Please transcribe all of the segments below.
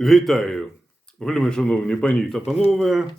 Вітаю, вельми шановні пані та панове.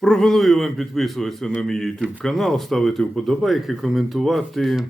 Пропоную вам підписуватися на мій YouTube канал, ставити вподобайки, коментувати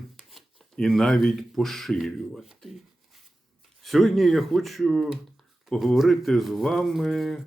і навіть поширювати. Сьогодні я хочу поговорити з вами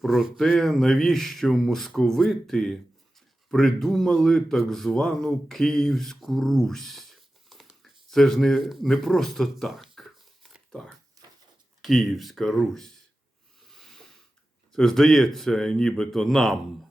про те, навіщо московити придумали так звану Київську Русь. Це ж не, не просто так. Київська Русь. Це здається, нібито нам,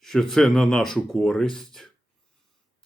що це на нашу користь,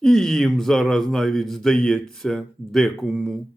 і їм зараз навіть здається декому,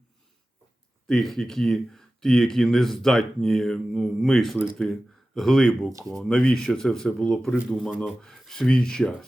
тих, які, ті, які не здатні ну, мислити глибоко, навіщо це все було придумано в свій час.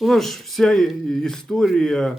Вона ж вся історія,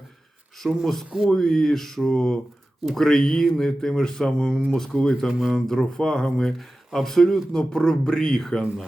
що Московії, що України, тими ж самими московитами андрофагами, абсолютно пробріхана.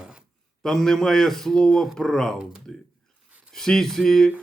Там немає слова правди. Всі ці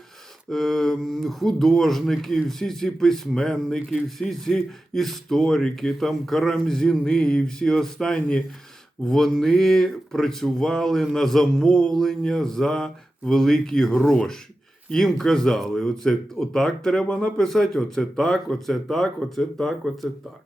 е, художники, всі ці письменники, всі ці історики, там Карамзіни і всі останні, вони працювали на замовлення за великі гроші. Їм казали, оце отак треба написати, оце так, оце так, оце так, оце так.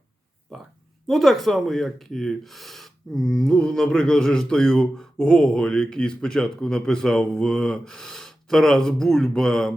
так. Ну, так само, як і, ну, наприклад, ж той Гоголь, який спочатку написав е, Тарас Бульба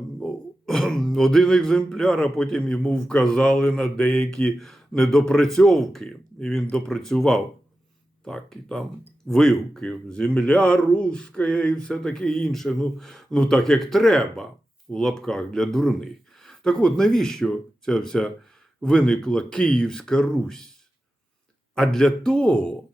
один екземпляр, а потім йому вказали на деякі недопрацьовки, і він допрацював. Так, і там вигуки, земля руська і все таке інше. Ну, ну так як треба в лапках для дурних. Так от, навіщо ця вся виникла Київська Русь? А для того,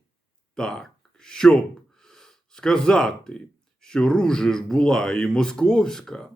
так, щоб сказати, що ж була і московська,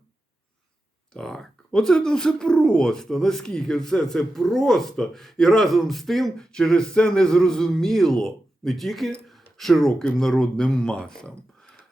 так. Оце ну, все просто. Наскільки все це просто, і разом з тим через це незрозуміло не тільки широким народним масам,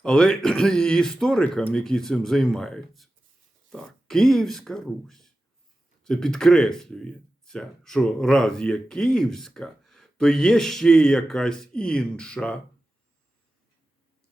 але і історикам, які цим займаються. Так, Київська Русь. Це підкреслюється, що раз є Київська, то є ще якась інша,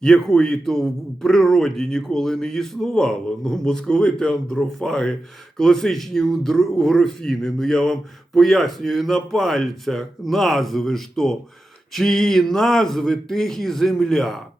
якої то в природі ніколи не існувало. Ну, московити андрофаги, класичні угрофіни. Ну, я вам пояснюю на пальцях назви ж то, чиї назви тих і земля.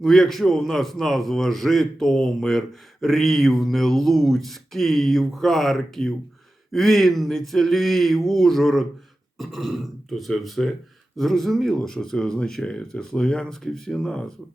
Ну, якщо в нас назва Житомир, Рівне, Луцьк, Київ, Харків, Вінниця, Львів, Ужгород, то це все зрозуміло, що це означає. Це слов'янські всі назви.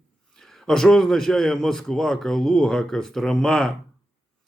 А що означає Москва, Калуга, Кострома,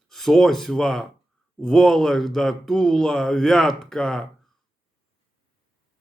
Сосьва, Вологда, Тула, Вятка?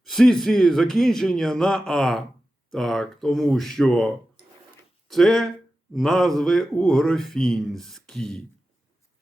Всі ці закінчення на А. Так, тому що це назви угрофінські.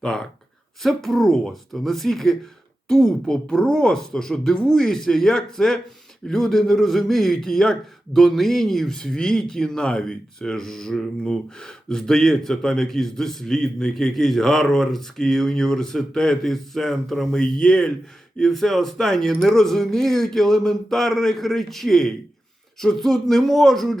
Так, все просто. Наскільки тупо просто, що дивуєшся, як це люди не розуміють, і як донині в світі навіть. Це ж, ну, здається, там якісь дослідники, якийсь Гарвардський університет із центрами Єль і все останнє не розуміють елементарних речей, що тут не можуть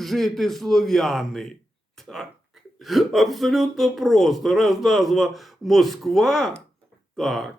жити слов'яни. Так. Абсолютно просто. Раз назва Москва, так,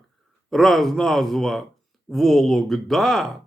раз назва Вологда,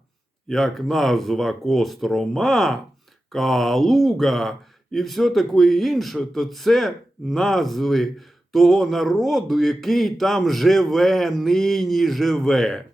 як назва Кострома, Калуга і все таке інше, то це назви того народу, який там живе, нині живе.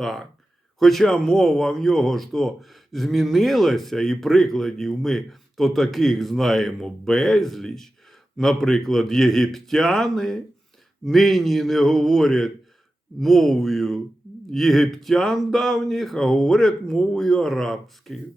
Так. Хоча мова в нього ж то змінилася, і прикладів ми то таких знаємо безліч. Наприклад, єгиптяни нині не говорять мовою єгиптян давніх, а говорять мовою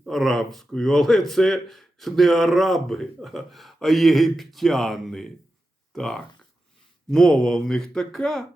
арабською. Але це не араби, а єгиптяни. Так. Мова в них така,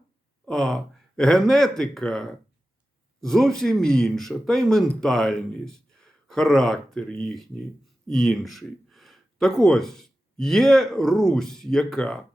а генетика зовсім інша, та й ментальність, характер їхній інший. Так ось, є Русь, яка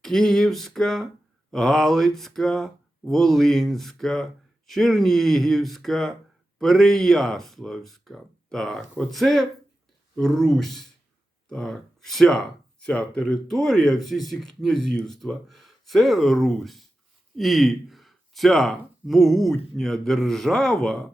Київська, Галицька, Волинська, Чернігівська, Переяславська. Так, оце Русь. Так, вся ця територія, всі ці князівства це Русь. І ця могутня держава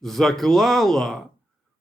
заклала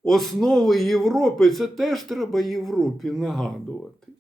основи Європи. Це теж треба Європі нагадувати.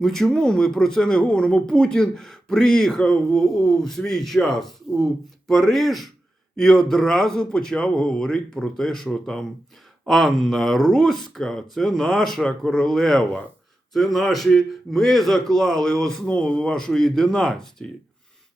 Ну чому ми про це не говоримо? Путін приїхав у, свій час у Париж і одразу почав говорити про те, що там Анна Руська це наша королева. Це наші. Ми заклали основу вашої династії.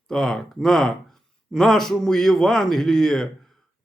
Так, на нашому Євангелії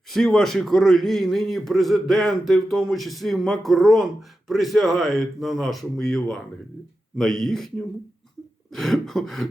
всі ваші королі, нині президенти, в тому числі Макрон, присягають на нашому Євангелії. На їхньому.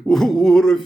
У, у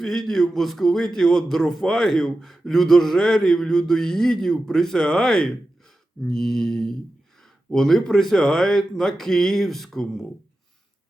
московитів, андрофагів, людожерів, людоїдів присягають? Ні. Вони присягають на Київському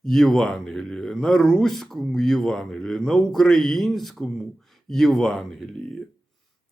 Євангелії, на Руському Євангелії, на українському Євангелії.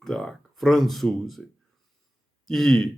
Так, французи. І,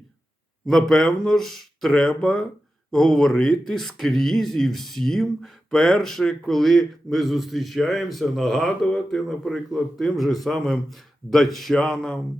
напевно ж, треба говорити скрізь і всім. Перше, коли ми зустрічаємося, нагадувати, наприклад, тим же самим датчанам,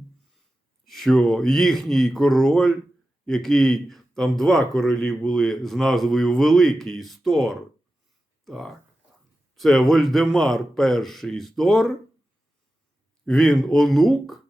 що їхній король, який там два королі були з назвою Великий Стор, так, це Вольдемар І Стор, він онук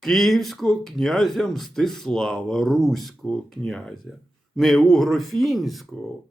київського князя Мстислава, руського князя, не угрофінського.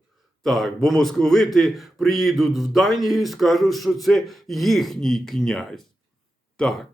Так, бо московити приїдуть в Данію і скажуть, що це їхній князь. Так.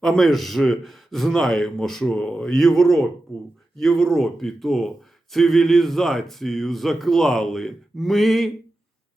А ми ж знаємо, що Європу, Європі то цивілізацію заклали ми,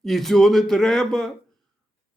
і цього не треба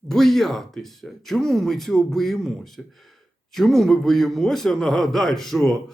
боятися. Чому ми цього боїмося? Чому ми боїмося нагадати, що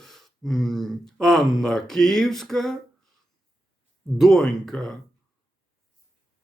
Анна Київська, донька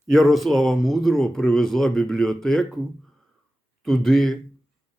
Ярослава Мудрого, привезла бібліотеку туди,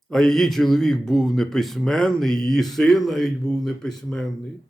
а її чоловік був неписьменний, її син навіть був неписьменний.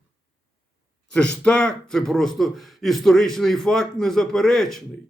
Це ж так, це просто історичний факт незаперечний.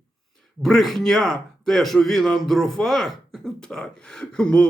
Брехня, те, що він андрофаг, так,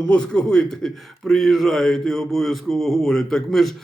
московити приїжджають і обов'язково говорять. Так ми ж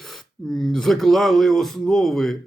заклали основи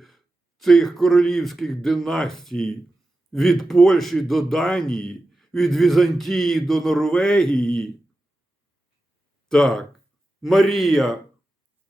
цих королівських династій від Польщі до Данії, від Візантії до Норвегії. Так, Марія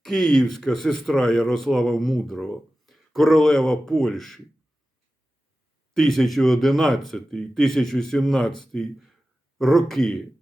Київська, сестра Ярослава Мудрого, королева Польщі. 1011, 1017 роки.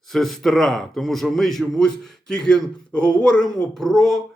Сестра, тому що ми чомусь тільки говоримо про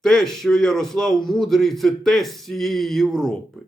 те, що Ярослав Мудрий це тесть цієї Європи.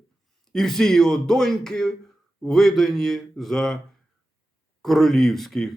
І всі його доньки видані за королівські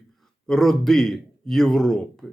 роди Європи.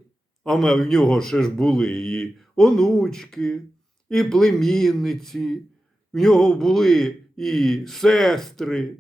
А ми в нього ще ж були і онучки, і племінниці, в нього були і сестри.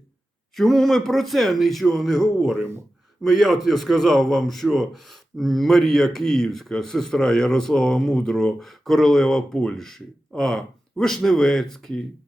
Чому ми про це нічого не говоримо? Ми, я, от я сказав вам, що Марія Київська, сестра Ярослава Мудрого, королева Польщі, а Вишневецький,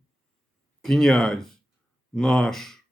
князь наш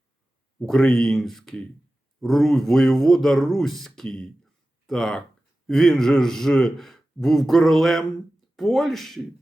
український, Ру, воєвода Руський. Так, він же ж був королем Польщі.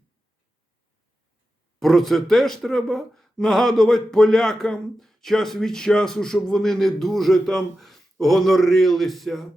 Про це теж треба нагадувати полякам час від часу, щоб вони не дуже там гонорилися.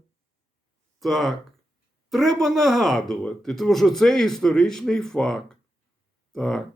Так. Треба нагадувати, тому що це історичний факт. Так.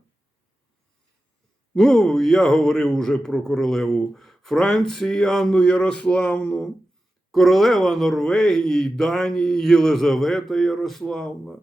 Ну, я говорив уже про королеву Франції Анну Ярославну, королева Норвегії, і Данії Єлизавета Ярославна.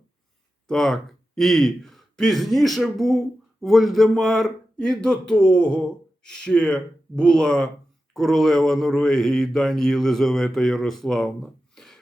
Так. І пізніше був Вольдемар, і до того ще була королева Норвегії, Данії Єлизавета Ярославна,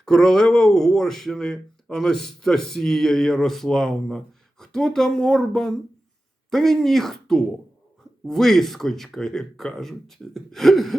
королева Угорщини Анастасія Ярославна. Хто там Орбан? Та він ніхто. Вискочка, як кажуть.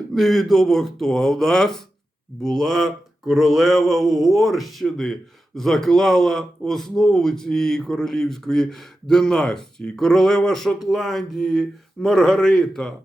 Невідомо хто. А в нас була королева Угорщини заклала основу цієї королівської династії. Королева Шотландії Маргарита,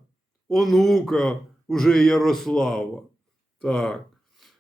онука уже Ярослава. Так.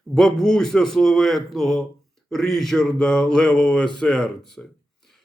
Бабуся славетного Річарда Левове серце.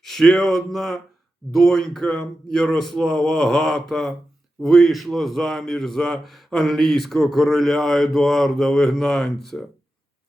Ще одна донька Ярослава Агата вийшла заміж за англійського короля Едуарда Вигнанця.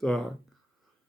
Так.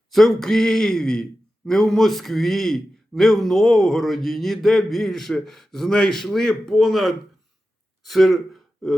Це в Києві, не в Москві, не в Новгороді, ніде більше знайшли понад е,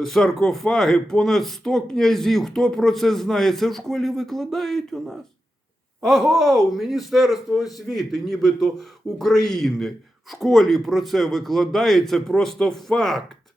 саркофаги, понад 100 князів. Хто про це знає? Це в школі викладають у нас. Аго, Міністерство освіти, нібито України. В школі про це викладає, це просто факт.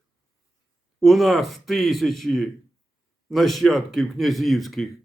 У нас тисячі нащадків князівських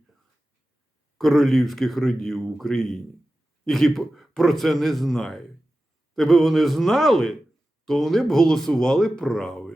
королівських родів в Україні, які про це не знають. Якби вони знали, то вони б голосували правильно.